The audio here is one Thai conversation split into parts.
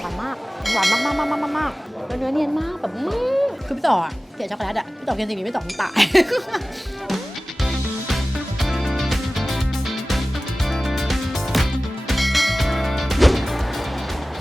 หวานมาก หวานมากมากมากมากมากแล้วเนื้อเนียนมากแบบอืมคือพี่ต่ออะเกลียดช็อกโกแลตอะพี่ต่อกินสิ่งนี้พี่ต่อคงตาย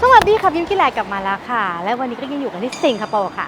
สวัสดีค่ะพิมพ์กิแลกลับมาแล้วค่ะ และวันนี้ก็ยังอยู่กันที่สิงคโปร์ค่ะ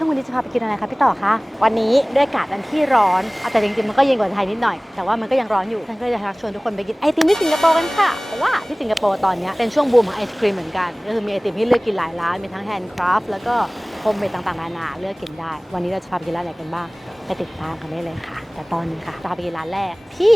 ซึ่งวันนี้จะพาไปกินอะไรคะพี่ต่อคะวันนี้ด้วยอากาศอันที่ร้อนอแต่จริงๆมันก็เย็นกว่าไทยนิดหน่อย แต่ว่ามันก็ยังร้อนอยู่ฉันก็เลยจะชักชวนทุกคนไปกินไอติมที่สิงคโปร์กันค่ะเพราะว่าที่สิงคโปร์ตอนนี้เป็นช่วงบูมของไอศครีมเหมือนกันก็คือมีไอติมที่เลือกกินหลายร้านมีทั้งแฮนด์คราฟต์แล้วก็โฮมเมดต่างๆนานาเลือกกินได้ วันนี้เราจะพาไปกินร้านไหนกันบ้างไปติดตามกันได้เลยค่ะ แต่ตอนนี้ค่ะจะพาไปกินร้านแรกที่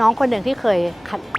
น้องคนหนึ่งที่เคย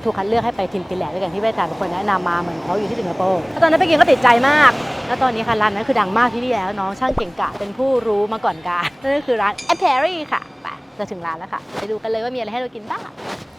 ถูกคัดเลือกให้ไปทีมฟินแลนด์ด้วยกันที่แม่จ่าเป็นคนแนะนำมาเหมือนเขาอยู่ที่สิงคโปร์ตอนนั้นไปกินก็ติดใจมาก แล้วตอนนี้ค่ะร้านนั้นคือดังมากที่นี่แล้วน้องช่างเก่งกาเป็นผู้รู้มาก่อนการนั่นก็คือร้านแอปเปอรี่ค่ะไปจะถึงร้านแล้วค่ะไปดูกันเลยว่ามีอะไรให้เรากินบ้าง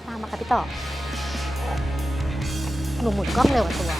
ตามมาค่ะพี่ต่อหนูหมุนกล้องเร็วกว่าตัว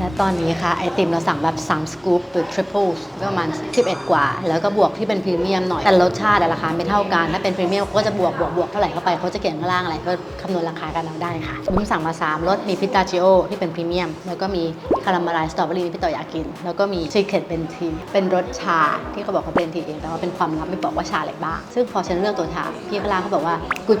และตอนนี้ค่ะไอติมเราสั่งแบบ3สกู๊ปหรือทริปเปิลก็ประมาณ 11 กว่า แล้วก็บวกที่เป็นพรีเมียมหน่อย แต่รสชาติอะราคาไม่เท่ากัน ถ้าเป็นพรีเมียมก็จะบวกบวกบวกเท่าไหร่เข้าไปเขาจะเขียนข้างล่างอะไรก็คำนวณราคากันเอาได้ค่ะผมสั่งมา 3รสมีพิตาชิโอที่เป็นพรีเมียม แล้วก็มีคาราเมลไลซ์สตรอเบอรี่ที่พี่ต่ออยากกิน แล้วก็มีซีเคทเป็นทีเป็นรสชาที่เขาบอกเขาเป็นทีเองแต่ว่าเป็นความลับไม่บอกว่าชาอะไรบ้างซึ่งพอฉันเลือกตัวชาพี่ข้างล่างเขาบอกว่า good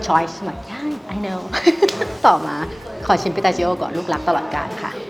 choice เหมือนใช่ I know ต่อมาขอชิมพิตาชิโอก่อนลูกรักตลอดกาลค่ะ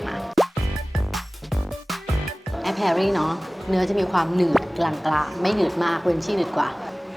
มา แอปแพรรี่เนาะเนื้อจะมีความหนืดกลางๆ ไม่หนืดมากเวนชี่หนืดกว่า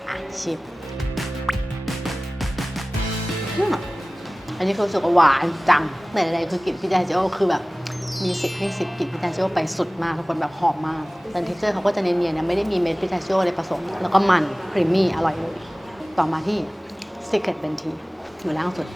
อะ ชิมอันนี้คือสึกหวานจังแต่อะไรคือกลิ่นพิจาจิโอคือแบบมีสิบให้สิบกลิ่นพิจาจิโอไปสุดมากทุกคนแบบหอมมากแต่เท็กเจอร์เขาก็จะเนียนๆนะไม่ได้มีเม็ดพิจาจิโออะไรผสม แล้วก็มันครีมมี่อร่อยเลย ต่อมาที่ Secret เป็นทีอยู่ล่างสุด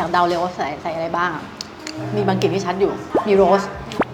อยากเดาเลยว่าใส่ใส่อะไรบ้างอะมีบางกลิ่นที่ชัดอยู่ มีโรส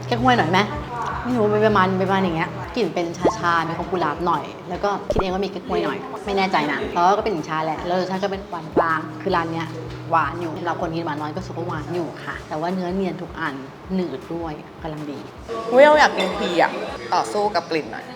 แค่ห้วยหน่อยไหมไม่รู้เป็นประมาณประมาณอย่างเงี้ยกลิ่นเป็นชาชาๆมีของกุหลาบหน่อย แล้วก็คิดเองว่ามีแค่ห้วยหน่อย ไม่แน่ใจนะเพราะว่าก็เป็นหญิงชาแหละแล้วรสชาติก็เป็นหวานกลางคือร้านเนี้ยหวานอยู่เราคนกินหวานน้อยก็รู้สุกว่าหวานอยู่ค่ะ แต่ว่าเนื้อเนียนทุกอันหนืดด้วยกำลังดีอุ้ยเราอยากกินพีอะต่อสู้กับกลิ่นหน่อย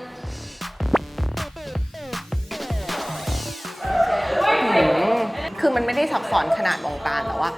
คือมันไม่ได้ซับซ้อนขนาดมองตาแต่ว่า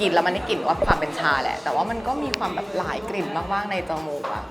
กินแล้วมันได้กลิ่นว่าความเป็นชาแหละ แต่ว่ามันก็มีความแบบหลายกลิ่นมากๆในจมูกอะ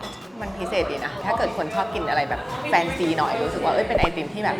มันพิเศษดีนะ ถ้าเกิดคนชอบกินอะไรแบบแฟนซีหน่อยรู้สึกว่าเอ้ยเป็นไอติมที่แบบ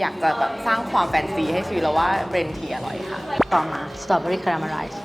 อยากจะแบบสร้างความแฟนซีให้ชีวิตเราว่าเบรนทีอร่อยค่ะ ต่อมาสตรอเบอรี่คาราเมลไลซ์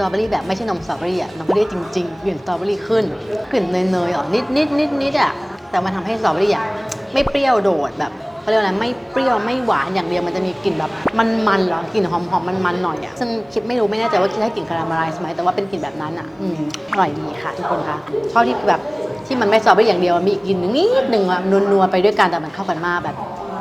ตรอเบอรี่แบบไม่ใช่นมสตรอเบอรี่อะนมสตรอเบอรี่จริงๆกลิ่นสตรอเบอรี่ขึ้น กลิ่นเนยๆอะนิดนิดนิดนิดอะแต่มันทำให้สตรอเบอรี่อะไม่เปรี้ยวโดดแบบเขาเรียกว่าอะไรไม่เปรี้ยวไม่หวานอย่างเดียวมันจะมีกลิ่นแบบมันๆหรอกลิ่นหอมๆมันๆหน่อยอะซึ่งคิดไม่รู้ไม่แน่ใจว่าใช้กลิ่นคาราเมลไลซ์ไหมแต่ว่าเป็นกลิ่นแบบนั้นอะอืมอร่อยดีค่ะทุกคนคะชอบที่แบบที่มันไม่สตรอเบอรี่อย่างเดียวมีอีกกลิ่นหนึ่งนิดหนึ่งอะนัวๆไปด้วยกันแต่มันเข้ากันมากแบบ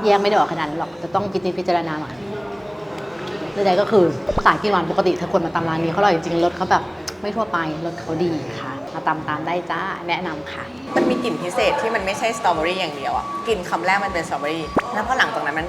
แยกไม่ได้ออกขนาดหรอกจะต้องพิจิตรพิจารณาหน่อย ใดๆก็คือสายกินหวานปกติถ้าคนมาตามร้านนี้เขาอร่อยจริงๆรสเขาแบบไม่ทั่วไปรสเขาดีค่ะ มาตามตามได้จ้าแนะนำค่ะ มันมีกลิ่นพิเศษที่มันไม่ใช่สตรอเบอรี่อย่างเดียวอะกลิ่นคำแรกมันเป็นสตรอเบอรี่ แล้วพอหลังจากนั้นมัน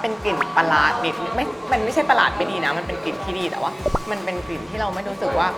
เป็นกลิ่นประหลาดนิดไม่ มันไม่ใช่ประหลาดไม่ดีนะ มันเป็นกลิ่นที่ดีแต่ว่า มันเป็นกลิ่นที่เราไม่รู้สึกว่า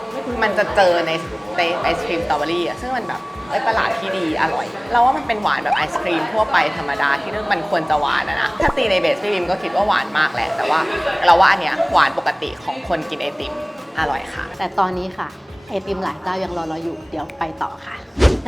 มันจะเจอในในไอศครีมสตรอเบอรี่อะซึ่งมันแบบเอ้ยประหลาดที่ดีอร่อย เราว่ามันเป็นหวานแบบไอศครีมทั่วไปธรรมดาที่มันควรจะหวานอะนะ ถ้าตีในเบสพี่บิมก็คิดว่าหวานมากแหละ แต่ว่าเราว่าอันเนี้ยหวานปกติของคนกินไอติมอร่อยค่ะ แต่ตอนนี้ค่ะ ไอติมหลายเจ้ายังรอเราอยู่เดี๋ยวไปต่อค่ะ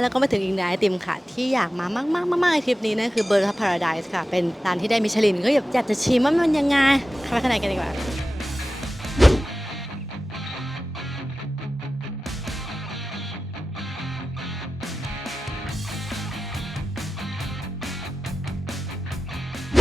แล้วก็มาถึงอีกหนึ่งไอติมค่ะ ที่อยากมามากๆมากๆในทริปนี้นั่นคือเบอร์ทัพพาราไดส์ค่ะ เป็นร้านที่ได้มิชลินก็อยากจะชิมว่ามันยังไงเข้าไปข้างในกันดีกว่า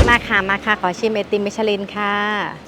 มาค่ะมาค่ะขอชิมไอติมมิชลินค่ะ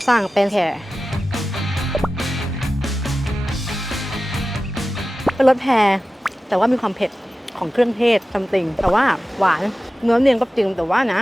สั่งเป็นแค่ เป็นรสแพรแต่ว่ามีความเผ็ดของเครื่องเทศซัมติงแต่ว่าหวานเนื้อเนียนก็จริงแต่ว่านะ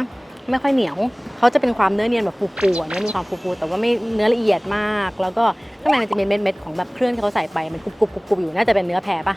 ไม่ค่อยเหนียวเขาจะเป็นความเนื้อเนียนแบบฟูๆอะเนื้อมีความฟูๆแต่ว่าไม่เนื้อละเอียดมาก แล้วก็ข้างในมันจะมีเม็ดๆของแบบเครื่องที่เขาใส่ไปมันกรุบๆกรุบๆอยู่น่าจะเป็นเนื้อแพรปะ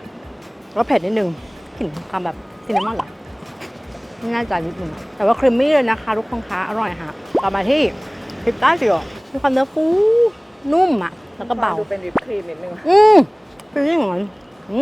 รสเผ็ดนิดนึงกลิ่นความแบบซินนามอนเหรอไม่น่าใจะนิดนึงแต่ว่าครีมมี่เลยนะคะทุกคนคะอร่อยค่ะต่อมาที่พิซซ่าจิโอมีความเนื้อฟูนุ่มอะแล้วก็เบาดูเป็นวิปครีมนิดนึงอืมเป็นยังไงอื ม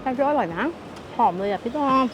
แป้งเกี๊ยอร่อยนะ หอมเลยอะพี่ตอม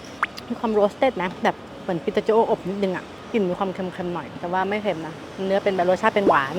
มีความโรสเต็ดนะ แบบเหมือนปิตาโจอบนิดนึงอะกลิ่นมีความเค็มๆหน่อย แต่ว่าไม่เค็มนะ เนื้อเป็นแบบรสชาติเป็นหวาน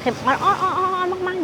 เค็มอ่อนๆๆๆมากๆ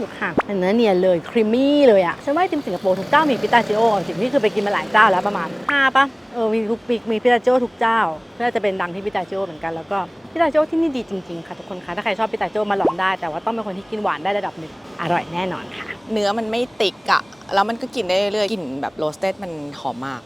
อยู่ค่ะแต่เนื้อเนียนเลยครีมมี่เลยอะฉันว่าไอติมสิงคโปร์ทุกเจ้ามีปิตาชิโอจริงนี่คือไปกินมาหลายเจ้าแล้วประมาณห้าปะเออมีทุกปีมีปิตาชิโอทุกเจ้าน่าจะเป็นดังที่ปิตาชิโอเหมือนกันแล้วก็ปิตาชิโอที่นี่ดีจริงๆค่ะทุกคนคะถ้าใครชอบปิตาชิโอมาลองได้ แต่ว่าต้องเป็นคนที่กินหวานได้ระดับหนึ่งอร่อยแน่นอนค่ะ เนื้อมันไม่ติกอะแล้วมันก็กินได้เรื่อยๆกลิ่นแบบโรสเต็ดมันหอมมาก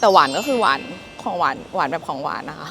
แต่หวานก็คือหวานของหวานหวานแบบของหวานนะคะ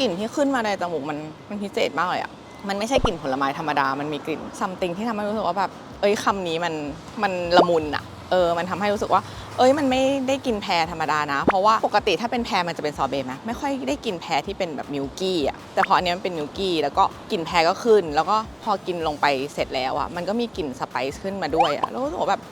กลิ่นที่ขึ้นมาในจมูกมันมันพิเศษมากเลยอะ มันไม่ใช่กลิ่นผลไม้ธรรมดา มันมีกลิ่นซัมติงที่ทำให้รู้สึกว่าแบบ เอ้ยคำนี้มันมันละมุนอะเออ มันทำให้รู้สึกว่า เอ้ย มันไม่ได้กินแพรธรรมดานะ เพราะว่าปกติถ้าเป็นแพรมันจะเป็นซอเบต์ไหมไม่ค่อยได้กินแพรที่เป็นแบบมิลกี้อะแต่พออันนี้มันเป็นมิลกี้ แล้วก็กลิ่นแพรก็ขึ้น แล้วก็พอกินลงไปเสร็จแล้วอะมันก็มีกลิ่นสไปซ์ขึ้นมาด้วยอะแล้วรู้สึกว่าแบบ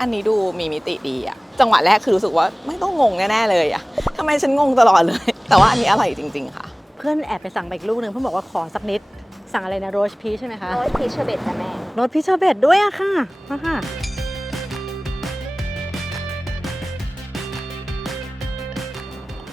อันนี้ดูมีมิติดีอะจังหวะแรกคือรู้สึกว่าไม่ต้องงงแน่ๆเลยอะทำไมฉันงงตลอดเลย แต่ว่าอันนี้อร่อยจริง ๆ ค่ะ เพื่อนแอบไปสั่งไปอีกลูกหนึ่งเพื่อนบอกว่าขอสักนิด สั่งอะไรนะโรสพีชใช่ไหมคะโรสพีชเชอร์เบตจ้ะแม่โรสพีชเชอร์เบตด้วยอะค่ะมาค่ะ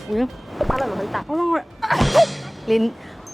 อุ้ยอร่อยเหมือนคนตักอร่อยลิ้น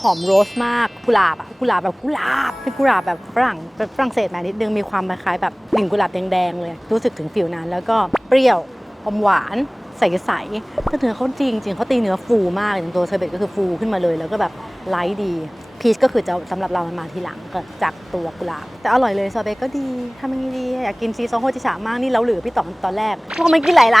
หอมโรสมากกุหลาบอะกุหลาบแบบกุหลาบเป็นกุหลาบแบบฝรั่งแบบฝรั่งเศสมานิดนึงมีความคล้ายๆแบบกลิ่นกุหลาบแดงๆเลย รู้สึกถึงฟิวนั้น แล้วก็เปรี้ยวอมหวานใสๆแต่เนื้อเขาจริงจริงเขาตีเนื้อฟูมากอย่างตัวเชอร์เบตก็คือฟูขึ้นมาเลย แล้วก็แบบไลท์ดี พีชก็คือจะสำหรับเรามันมาทีหลังก็จากตัวกุหลาบแต่อร่อยเลยซอเบตก็ดีทำยังไงดีอยากกินซีซองโฮจิฉามากนี่เราเหลือพี่ต๋องตอนแรกพอมันกินหลายร้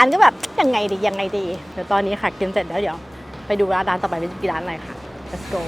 านก็แบบยังไงดียังไงดีเดี๋ยวตอนนี้ค่ะกินเสร็จแล้วเดี๋ยวไปดูร้านร้านต่อไปเป็นกี่ร้านอะไรค่ะ let's go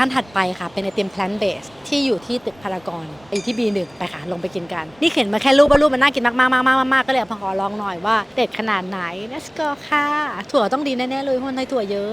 ร้านถัดไปค่ะ เป็นไอติมแพลนเบสที่อยู่ที่ตึกพารากอนอยู่ที่ B1 ไปค่ะ ลงไปกินกัน นี่เข็นมาแค่รูปว่ารูปมันน่ากินมากๆมากๆมากๆก็เลยเอาขอลองหน่อยว่าเด็ดขนาดไหน let's go ค่ะ ถั่วต้องดีแน่ๆเลยเพราะคนไทยถั่วเยอะ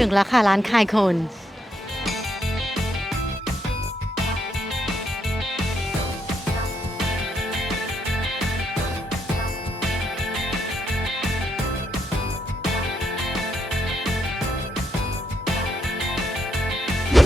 ถึงแล้วค่ะร้านคายคน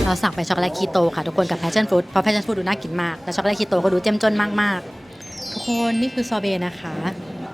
เราสั่งเป็นช็อกโกแลตคีโตค่ะทุกคนกับ passion fruit เพราะ passion fruit ดูน่ากินมากแต่ช็อกโกแลตคีโตก็ดูเจ้มจนมากๆ ทุกคนนี่คือซอเบต์นะคะ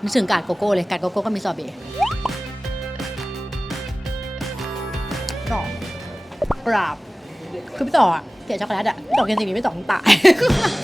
นึกถึงกาดโกโก้เลยกาดโกโก้ก็มีซอเบต์ต่อกราบคือพี่ต่ออะเกลียดช็อกโกแลตอะพี่ต่อกินสิ่งนี้พี่ต่อต้องตาย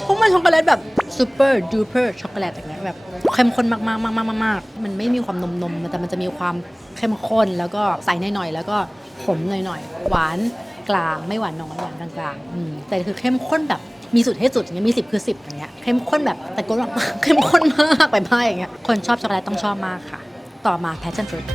เพราะมันช็อกโกแลตแบบซูเปอร์ดูเปอร์ช็อกโกแลตอย่างเงี้ยแบบเข้มข้นมากๆมากๆมากๆมันไม่มีความนมนมๆแต่มันจะมีความเข้มข้นแล้วก็ใสหน่อยๆแล้วก็ขมหน่อยๆหวานกลางไม่หวานน้อยหวานกลางๆอืมแต่คือเข้มข้นแบบมีสุดให้สุดอย่างเงี้ยมีสิบคือสิบอย่างเงี้ยเข้มข้นแบบแต่ก็แบบเข้มข้นมากไปมากอย่างเงี้ยคนชอบช็อกโกแลตต้องชอบมากค่ะ ต่อมา passion fruit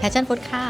passion fruit ค่ะ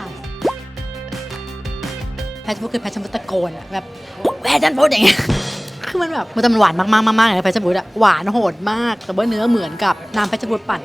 แพชชั่นฟูดคือแพชชั่นฟูดตะโกนอะแบบแพชชั่นฟูดอย่างเงี้ย คือมันแบบมันจะมันหวานมากๆมากๆเลยแพชชั่นฟูดอะหวานโหดมาก แต่ว่าเนื้อเหมือนกับน้ำแพชชั่นฟูดปั่น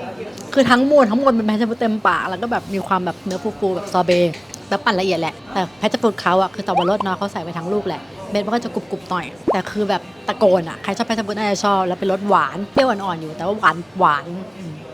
คือทั้งมวลทั้งมวลเป็นแพชชั่นฟูดเต็มปากแล้วก็แบบมีความแบบเนื้อฟูๆแบบซอเบต์แล้วปั่นละเอียดแหละแต่แพชชั่นฟูดเขาอะคือตัวรสเนาะเขาใส่ไปทั้งลูกแหละ เม็ดมันก็จะกรุบๆหน่อย แต่คือแบบตะโกนอะ ใครชอบแพชชั่นฟูดน่าจะชอบ แล้วเป็นรสหวานเปรี้ยวอ่อนๆอยู่ แต่ว่าหวานหวาน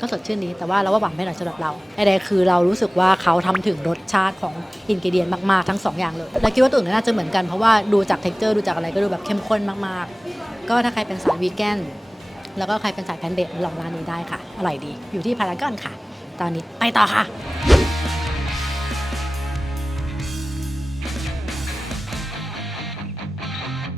ก็สดชื่นดีแต่ว่าเราว่าหวานไม่หน่อยสำหรับเราใดๆคือเรารู้สึกว่าเขาทำถึงรสชาติของอินกิเดียนมาก ๆ ทั้งสองอย่างเลยแล้วคิดว่าตัวอื่นน่าจะเหมือนกันเพราะว่าดูจากเท็กเจอร์ดูจากอะไรก็ดูแบบเข้มข้นมากๆ ก็ถ้าใครเป็นสายวีแกนแล้วก็ใครเป็นสายแพนเบดลองร้านนี้ได้ค่ะ อร่อยดี อยู่ที่พารากอนค่ะ ตอนนี้ไปต่อค่ะ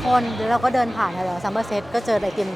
ทุกคนเดี๋ยวเราก็เดินผ่านแถวซัมเมอร์เซตก็เจอไอติม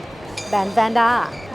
แบรนด์แวนด้า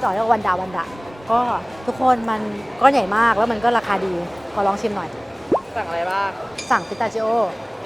ต่อเรียกว่าวันดาวันดาก็ทุกคนมันก้อนใหญ่มากแล้วมันก็ราคาดีขอลองชิมหน่อย สั่งอะไรบ้าง สั่งพิตาชิโอ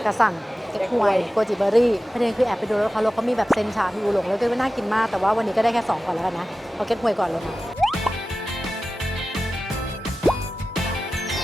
กับสั่งเก๊กฮวยโกจิเบอรี่ประเด็นคือแอบไปดูแล้วเขาแล้วเขามีแบบเซนชาที่อูหลงแล้วก็น่ากินมากแต่ว่าวันนี้ก็ได้แค่2ก่อนแล้วกันนะเอาเก๊กฮวยก่อนเลยนะ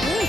อืม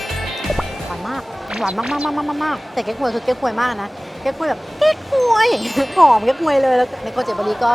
หวานมากหวานมากมากมากมากมากแต่เก๊กฮวยคือเก๊กฮวยมากนะ เก๊กฮวยแบบเก๊กฮวยหอมเก๊กฮวยเลยแล้วในโกจิเบอรี่ก็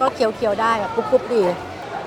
ก็เคี้ยวเคี้ยวๆได้แบบกรุบกรุบดี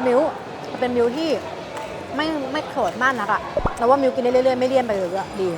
มิลค์เป็นมิลค์ที่ไม่ไม่โขดมากนักอะเราว่ามิลค์กินได้เรื่อยๆไม่เลี่ยนไปเลยอะดี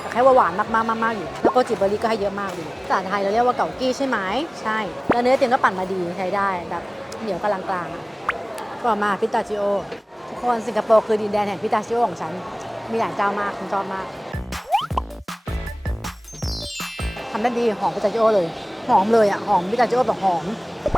แต่แค่ว่าหวานมากๆมากๆอยู่ แล้วโกจิเบอร์รี่ก็ให้เยอะมากดูภาษาไทยเราเรียกว่าเก่ากี้ใช่ไหมใช่ แล้วเนื้อเตียมก็ปั่นมาดีใช้ได้แบบเหนียวกำลังกลางต่อมาพิตาชิโอทุกคนสิงคโปร์คือดินแดนแห่งพิตาชิโอของฉัน มีหลายเจ้ามากฉันชอบมากำได้ดีหอมพิตาชิโอเลย หอมเลยอะหอมพิตาชิโอแบบหอม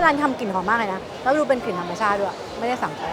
ร้านทำกลิ่นหอมมากเลยนะ แล้วดูเป็นกลิ่นธรรมชาติด้วย ไม่ได้สั่งแท้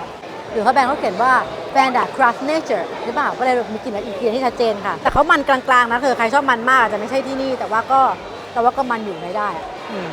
หรือเขาแบรนด์เขาเขียนว่าแบรนด์ดั craft nature หรือเปล่าก็เลยมีกลิ่นอีกกลิ่นที่ชัดเจนค่ะ แต่เขามันกลางๆนะเธอใครชอบมันมากอาจจะไม่ใช่ที่นี่ แต่ว่าก็แต่ว่าก็มันอยู่ไม่ได้อืม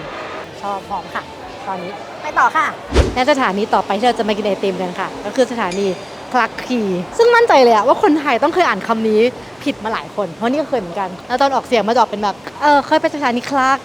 ชอบหอมค่ะ ตอนนี้ไปต่อค่ะและสถานีต่อไปที่เราจะมากินไอติมกันค่ะ ก็คือสถานีคลักคีซึ่งมั่นใจเลยอะว่าคนไทยต้องเคยอ่านคำนี้ ผิดมาหลายคน เพราะนี่ก็เคยเหมือนกัน แล้วตอนออกเสียงมาจะออกเป็นแบบ เออเคยไปสถานีคลัก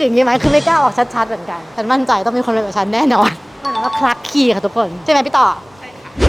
อย่างงี้ไหมคือไม่กล้าออกชัดๆเหมือนกันฉันมั่นใจต้องมีคนเป็นแบบฉันแน่นอนนั่นแหละว่าคลักคีค่ะทุกคน ใช่ไหมพี่ต่อ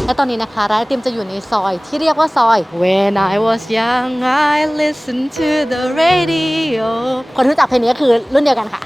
และตอนนี้นะคะร้านไอติมจะอยู่ในซอยที่เรียกว่าซอย When I was young I listened to the radio คนที่รู้จักเพลงนี้ก็คือรุ่นเดียวกันค่ะ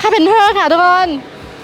ค่าเป็นเธอค่ะทุกคน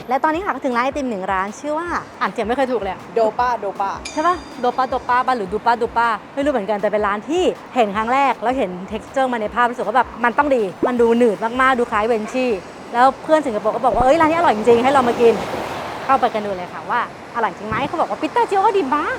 และตอนนี้ค่ะก็ถึงร้านไอติมหนึ่งร้านชื่อว่าอ่านเสียงไม่เคยถูกเลยอะโดป้าโดป้า ใช่ปะโดปาโดปาปะหรือดูปาดูปาไม่รู้เหมือนกันแต่เป็นร้านที่เห็นครั้งแรก แล้วเห็น t e x t อร์มาในภาพรู้สึกว่าแบบมันต้องดี มันดูหนืดมากๆดูคล้ายเวนชี่แล้วเพื่อนสิงคโปร์ก็บอกว่า เอ้ยร้านนี้อร่อยจริงๆให้เรามากิน เข้าไปกันดูเลยค่ะว่าอร่อยจริงไหมเขาบอกว่าปิตต้าเจียวก็ดีมาก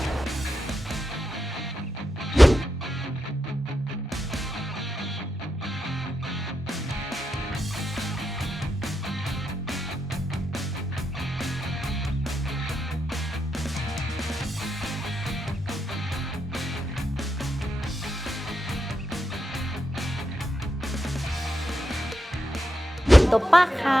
ตัวป้าค่ะ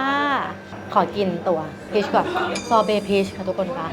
ขอกินตัวพีชก่อนซอเบพีชค่ะทุกคนคะ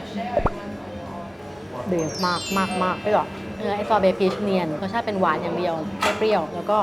เดือดมากมากมากไปหรอเออไอซอเบพีชเนียนรสชาติเป็นหวานอย่างเดียวไม่เปรี้ยว แล้วก็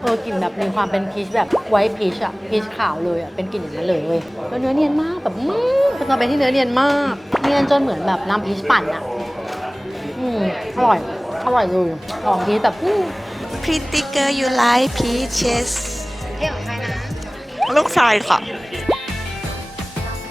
เออกลิ่นแบบมีความเป็นพีชแบบไวท์พีชอะพีชขาวเลยอะเป็นกลิ่นอย่างนั้นเลยเว้ยแล้วเนื้อเนียนมากแบบอืมเป็นซอเบที่เนื้อเนียนมาก เนียนจนเหมือนแบบน้ำพีชปั่นอะอืมอร่อยอร่อยเลยหอมพีชแบบอืม Pretty girl you like peaches ลูกชายค่ะ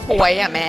ป่วยอะแม่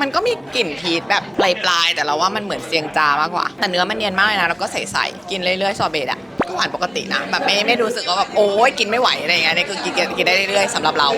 มันก็มีกลิ่นพีชแบบปลายๆ แต่เราว่ามันเหมือนเซียงจามากกว่า แต่เนื้อมันเนียนมากเลยนะ แล้วก็ใสๆ กินเรื่อยๆ ซอเบตอะ ก็หวานปกตินะ แบบไม่ไม่รู้สึกว่าแบบโอ๊ยกินไม่ไหวอะไรอย่างเงี้ยนี่คือกินกินได้เรื่อยๆสำหรับเรา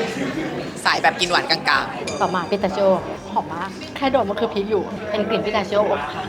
สายแบบกินหวานกลางต่อมาพิตาชิโอหอมมาก แค่โดนมันคือพริกอยู่ เป็นกลิ่นพิตาชิโออบค่ะ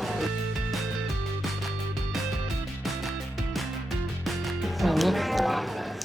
อืม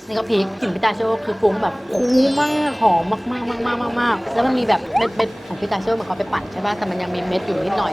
นี่ก็พริกลิ่นพิตาชโอคือฟุ้งแบบฟุ้งมากหอมมากมากมากมากมากแล้วมันมีแบบเม็ดเม็ดของพิตาชโอเหมือนเขาไปปั่นใช่ป่ะแต่มันยังมีเม็ดอยู่นิดหน่อย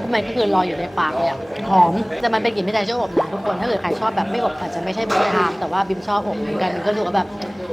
พวกมันก็คือลอยอยู่ในปากเลยอะหอมแต่มันเป็นกลิ่นพิตาชิโออบนะทุกคนถ้าเกิดใครชอบแบบไม่อบอาจจะไม่ใช่บิมทามแต่ว่าบิมชอบอบเหมือนกันก็รู้สึกว่าแบบ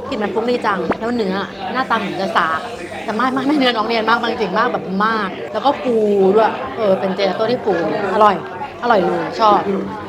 กลิ่นมันฟุ้งดีจังแล้วเนื้อหน้าตาเหมือนจะสากแต่ไม่ไม่ไม่เนื้อน้องเนียนมากบางจริงมากแบบมาก แล้วก็ฟูด้วยเออเป็นเจลาโต้ที่ฟูอร่อย อร่อยเลยชอบ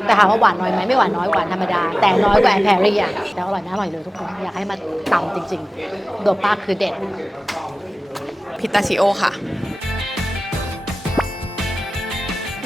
แต่ถามว่าหวานน้อยไหมไม่หวานน้อยหวานธรรมดา แต่น้อยกว่าแอนแพรรี่อะแต่อร่อยนะอร่อยเลยทุกคนอยากให้มาตำจริงๆโดป้าคือเด็ด พิตาชิโอค่ะ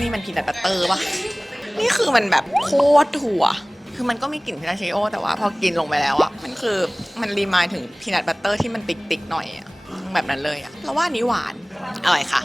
นี่มันพีนัทบัตเตอร์ป่ะ นี่คือมันแบบโคตรถั่ว คือมันก็มีกลิ่นพิตาชิโอ แต่ว่าพอกินลงไปแล้วอะมันคือมันรีมายถึงพีนัทบัตเตอร์ที่มันติกๆหน่อยอะแบบนั้นเลยอะเราว่าอันนี้หวาน อร่อยค่ะ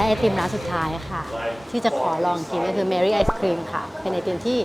และไอติมร้านสุดท้ายค่ะ ที่จะขอลองกินก็คือ Mary Ice Cream ค่ะ เป็นไอติมที่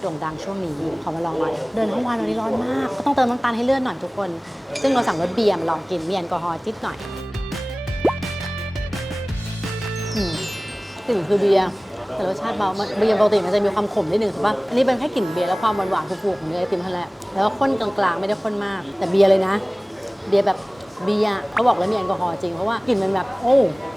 โด่งดังช่วงนี้ขอมาลองหน่อย เดินทั้งวันวันนี้ร้อนมาก ก็ต้องเติมน้ำตาลให้เลือดหน่อยทุกคน ซึ่งเราสั่งรสเบียร์มาลองกินมีแอลกอฮอล์จิดหน่อยอืมกลิ่นคือเบียร์แต่รสชาติเบาเบียร์ปกติมันจะมีความขมนิดนึงถูกปะอันนี้เป็นแค่กลิ่นเบียร์แล้วความหวานหวานๆฟูๆของเนื้อไอติมเท่านั้นแหละแล้วก็ข้นกลางๆไม่ได้ข้นมาก แต่เบียร์เลยนะ เบียร์แบบเบียร์เขาบอกแล้วมีแอลกอฮอล์จริงเพราะว่ากลิ่นมันแบบโอ้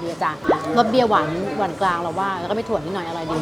เบียร์จ้ะรสเบียร์หวานหวานกลางเราว่า แล้วก็ไม่ถั่วนิดหน่อยอะไรดี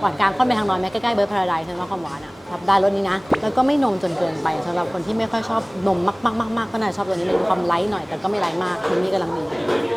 หวานกลางค่อนไปทางน้อยแม้ใกล้ๆเบิร์พาราไดซ์ฉันว่าความหวานอะรับได้รสนี้นะ แล้วก็ไม่นมจนเกินไปสำหรับคนที่ไม่ค่อยชอบนมมากๆๆๆก็น่าจะชอบตัวนี้มันมีความไลท์หน่อยแต่ก็ไม่ไลท์มากมันนี่กำลังดี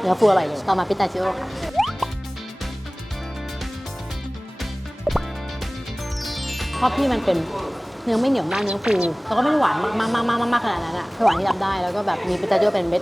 เนื้อฟูอร่อยเลยต่อมาพิตาชิโอค่ะเพราะพี่มันเป็นเนื้อไม่เหนียวมากเนื้อฟูแล้วก็ไม่หวานมากๆๆๆๆขนาดนั้นอะหวานที่รับได้แล้วก็แบบมีพิตาชิโอเป็นเม็ด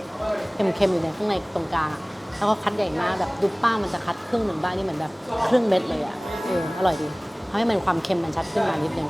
เค็มๆอยู่ในข้างในตรงกลางอะ แล้วก็คัดใหญ่มากแบบดูป้ามันจะคัดครึ่งหนึ่งบ้างนี่เหมือนแบบครึ่งเม็ดเลยอะเอออร่อยดีทำให้มันความเค็มมันชัดขึ้นมานิดนึง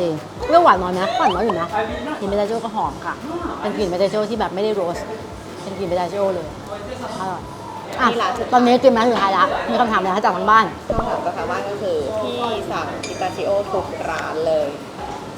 ดีเปรี้ยวหวานน้อยนะหวานน้อยอยู่นะกลิ่นเบตาโจก็หอมค่ะ เป็นกลิ่นเบตาโจที่แบบไม่ได้โรส เป็นกลิ่นเบตาโจเลยอร่อยอะตอนนี้กินมาสุดท้ายละมีคำถามอะไรคะจากทางบ้านคำถามจากทางบ้านก็คือพี่สั่งพิตาชิโอทุกร้านเลย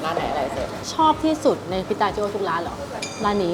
ร้านไหนอร่อยสุดชอบที่สุดในพิตาชิโอทุกร้านเหรอร้านนี้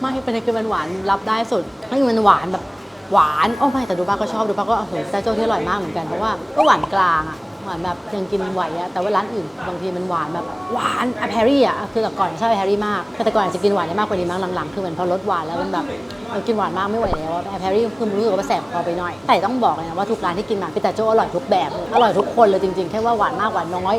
ไม่เป็นคือมันหวานรับได้สุดไม่มันหวานแบบ หวานโอ้ไม่แต่ดูป้าก็ชอบดูป้าก็โอ้โหพิตาชิโอที่อร่อยมากเหมือนกันเพราะว่าก็หวานกลางอะหวานแบบยังกินไหวอะแต่ว่าร้านอื่นบางทีมันหวานแบบหวานอะแฮร์รี่อะคือแต่ก่อนชอบแฮร์รี่มากแต่ก่อนอาจจะกินหวานได้มากกว่านี้มั้งหลังๆคือเหมือนพอลดหวานแล้วมันแบบเออกินหวานมากไม่ไหวแล้วแฮร์รี่คือรู้สึกว่าแสบคอไปหน่อย แต่ต้องบอกเลยนะว่าทุกร้านที่กินมาพิตาชิโออร่อยทุกแบบอร่อยทุกคนเลยจริงๆ แค่ว่าหวานมากหวานน้อย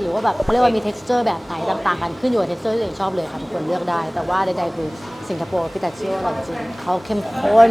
หรือว่าแบบเขาเรียกว่ามี texture แบบไหนต่างๆกันขึ้นอยู่กับ texture ที่ตัวเองชอบเลยค่ะทุกคนเลือกได้ แต่ว่าใดๆคือ สิงคโปร์พิตาชิโออร่อยจริงเขาเข้มข้น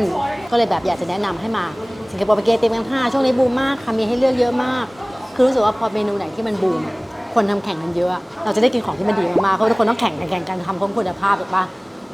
ก็เลยแบบอยากจะแนะนำให้มาสิงคโปร์ไปเกยเต็มกันค่ะช่วงนี้บูมมากค่ะมีให้เลือกเยอะมาก คือรู้สึกว่าพอเมนูไหนที่มันบูม คนทำแข่งกันเยอะ เราจะได้กินของที่มันดีมากๆเพราะทุกคนต้องแข่งกันแข่งกันทำของคุณภาพถูกปะ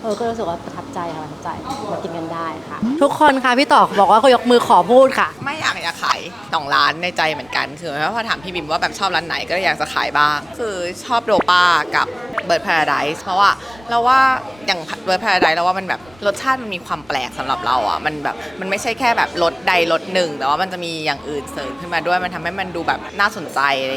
เออก็รู้สึกว่าประทับใจค่ะประทับใจมากินกันได้ค่ะ ทุกคนค่ะพี่ต่อบอกว่าเขายกมือขอพูดค่ะ ไม่อยากจะขายสองร้านในใจเหมือนกันคือพอถามพี่บิมว่าแบบชอบร้านไหนก็อยากจะขายบ้าง คือชอบโดป้ากับ เบิร์ดพาราไดส์เพราะว่าเราว่าอย่างเบิร์ดพาราไดส์เราว่ามันแบบรสชาติมันมีความแปลกสำหรับเราอะมันแบบมันไม่ใช่แค่แบบรสใดรสหนึ่ง แต่ว่ามันจะมีอย่างอื่นเสริมขึ้นมาด้วยมันทำให้มันดูแบบน่าสนใจอะไร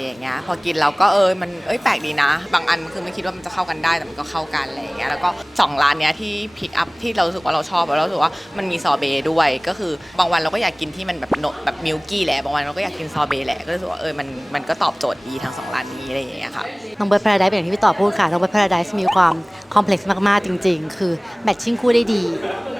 อย่างเงี้ยพอกินแล้วก็เออมันเอ้ยแปลกดีนะ บางอันคือไม่คิดว่ามันจะเข้ากันได้แต่มันก็เข้ากันอะไรอย่างเงี้ยแล้วก็สองร้านเนี้ยที่พิกอัพที่เราสึกว่าเราชอบแล้วเราสึกว่ามันมีซอเบต์ด้วยก็คือบางวันเราก็อยากกินที่มันแบบโนแบบมิลกี้แหละบางวันเราก็อยากกินซอเบต์แหละก็รู้สึกว่าเออมันมันก็ตอบโจทย์ดีทั้งสองร้านนี้อะไรอย่างเงี้ยค่ะน้องเบิร์ดพาราไดซ์เป็นอย่างที่พี่ต่อพูดค่ะน้องเบิร์ดพาราไดซ์มีความคอมเพล็กซ์มากๆจริง ๆ คือแมทชิ่งคู่ได้ดี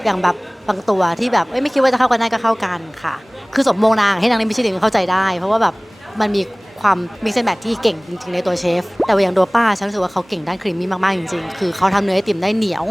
อย่างแบบบางตัวที่แบบเอ้ยไม่คิดว่าจะเข้ากันได้ก็เข้ากันค่ะ คือสมมงนางให้นางในมิชลินเข้าใจได้ เพราะว่าแบบมันมีความมิกซ์แมทที่เก่งจริงๆในตัวเชฟ แต่ว่าอย่างโดป้าฉันรู้สึกว่าเขาเก่งด้านครีมมี่มากๆจริงๆ คือเขาทำเนื้อไอติมได้เหนียว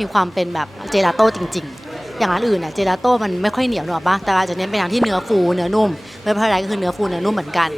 มีความเป็นแบบเจลาโต้จริง ๆ อย่างร้านอื่นน่ะเจลาโต้มันไม่ค่อยเหนียวหนอกปะแต่อาจจะเน้นไปทางที่เนื้อฟูเนื้อนุ่มเบิร์ดพาราไดซ์ก็คือเนื้อฟูเนื้อนุ่มเหมือนกัน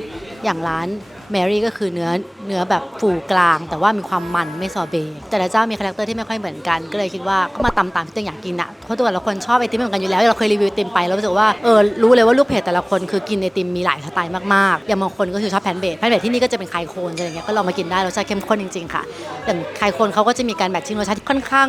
อย่างร้าน แมรี่ก็คือเนื้อเนื้อแบบฟูกลาง แต่ว่ามีความมันไม่ซอเบ์แต่ละเจ้ามีคาแรคเตอร์ที่ไม่ค่อยเหมือนกัน ก็เลยคิดว่าก็มาตำตามที่ตัวอยากกินอะเพราะตัวละคนชอบไอติมเหมือนกันอยู่แล้วเราเคยรีวิวไอติมไปแล้วรู้สึกว่าเออรู้เลยว่าลูกเพจแต่ละคนคือกินไอติมมีหลายสไตล์มากๆอย่างบางคนก็คือชอบแพนเบดแพนเบดที่นี่ก็จะเป็นไคโคนอะไรเงี้ยก็ลองมากินได้รสชาติเข้มข้นจริงๆค่ะแต่ไคโคนเขาก็จะมีการแมทชิ่งรสชาติค่อนข้าง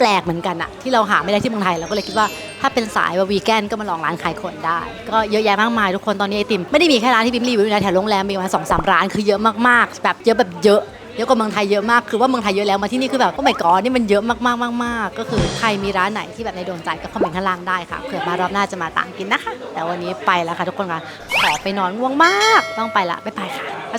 แปลกเหมือนกันอะที่เราหาไม่ได้ที่เมืองไทยเราก็เลยคิดว่าถ้าเป็นสายว่าวีแกนก็มาลองร้านไคโคนได้ ก็เยอะแยะมากมายทุกคนตอนนี้ไอติมไม่ได้มีแค่ร้านที่บิมรีวิวนะแถวโรงแรมมีประมาณสองสามร้านคือเยอะมากๆ แบบเยอะแบบเยอะเยอะกว่าเมืองไทยเยอะมากคือว่าเมืองไทยเยอะแล้วมาที่นี่คือแบบโอ้ my god นี่มันเยอะมากๆมากๆก็คือใครมีร้านไหนที่แบบในโดนใจก็คอมเมนต์ข้างล่างได้ค่ะเผื่อมารอบหน้าจะมาต่างกินนะคะ แต่วันนี้ไปแล้วค่ะทุกคนค่ะขอไปนอนง่วงมาก ต้องไปละบ๊ายบายค่ะถ้า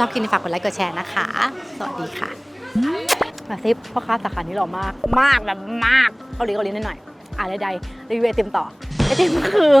ชอบกินฝากกดไลค์กดแชร์นะคะ สวัสดีค่ะ มาซิพ่อค้าสาขานี้หล่อมาก มากแบบมากเกาหลีเกาหลีนิดหน่อยอะใดๆรีวิวไอติมต่อไอติมก็คือ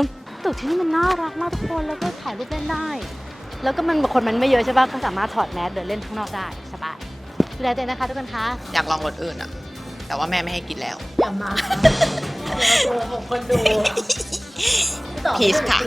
ตึกที่นี่มันน่ารักมากทุกคนแล้วก็ถ่ายรูปเล่นได้ แล้วก็มันคนมันไม่เยอะใช่ป่ะก็สามารถถอดแมสเดินเล่นข้างนอกได้สบายดูแลตัวเองนะคะทุกคนคะอยากลองรสอื่นอะแต่ว่าแม่ไม่ให้กินแล้วอย่ามาอย่ามาโกหกคนดูพีชค่ะ